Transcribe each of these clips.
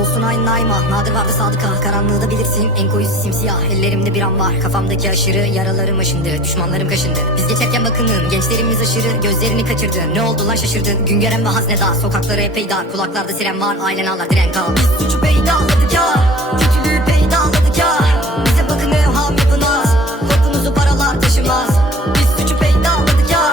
Dostuna aynı naima Nadir vardı sadıka. Karanlığı da bilirsin. En koyusu simsiyah. Ellerimde bir an var. Kafamdaki aşırı Yaralarım aşındı. Düşmanlarım kaşındı. Biz geçerken bakının Gençlerimiz aşırı. Gözlerini kaçırdı. Ne oldu lan şaşırdın Güngören ve haznedar Sokakları epey dar. Kulaklarda siren var. Ailen ağlar. Diren kal. Biz suçu peydaladık ya. Kötülüğü peydaladık ya. Bize bakın evham yapınız Korkunuzu paralar taşımaz. Biz suçu peydaladık ya.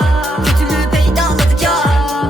Kötülüğü peydaladık ya.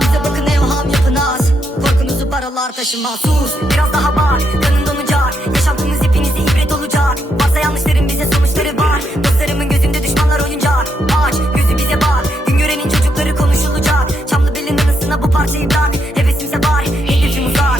Bize bakın evham yapınız Korkunuzu paralar taşımaz. Sus. Biraz bağır Kanın donacak Yaşantımız hepinize ibret olacak. Varsa yanlışların bize sonuçları var. Dostlarımın gözünde düşmanlar oyuncak. Aç gözü bize bak. Gün görenin çocukları konuşulacak. Çamlı belin anısına bu parçayı bırak. Hevesimse var hedefim uzak.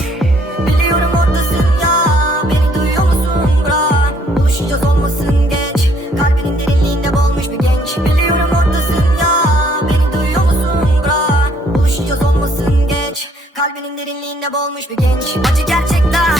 Biliyorum oradasın ya. Beni duyuyor musun? Bırak. Buluşacağız olmasın geç Kalbinin derinliğinde boğulmuş bir genç. Biliyorum oradasın ya. Beni duyuyor musun? Bırak. Buluşacağız olmasın geç Kalbinin derinliğinde boğulmuş bir genç. Acı gerçekten.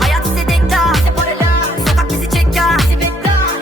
Hayat size dektar Sokak bizi çeker.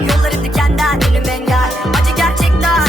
Yolları dikenden ölüm engel. Acı gerçekten.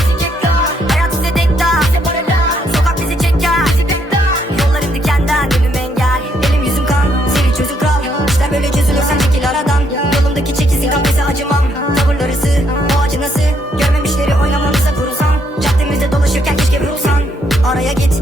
Hayat size dektar Sokak bizi çeker. Yolları dikenden ölüm engel. Elim yüzüm kan Seni çözüm kral. İşler böyle çözülürsen çekil aradan Yolumdaki çekilsin kafese acımam. Tavırları sığ O acı nasıl? Görmemişleri oynamanıza kurulsam Caddemizde dolaşırken keşke vurulsan. Araya git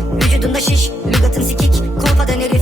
Sırtımda şiş, lügatın sikik Kolpa herif.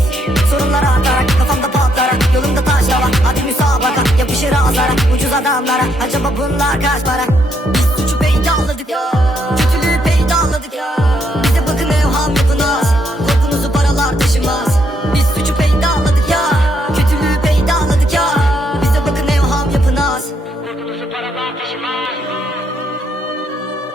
Sorunlara atarak, kafamda patlarak Yolumda taşlama, hadi müsabaka Yapışır azara, ucuz adamlara. Acaba bunlar kaç para? Biz suçu peydalladık ya Kötülüğü peydalladık ya Bize bakın evham yapınız Korkunuzu paralar taşımaz. Biz suçu